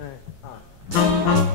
对啊。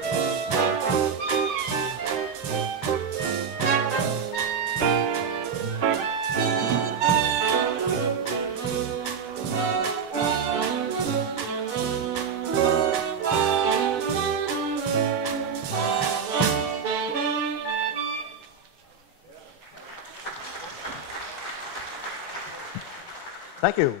Thank you.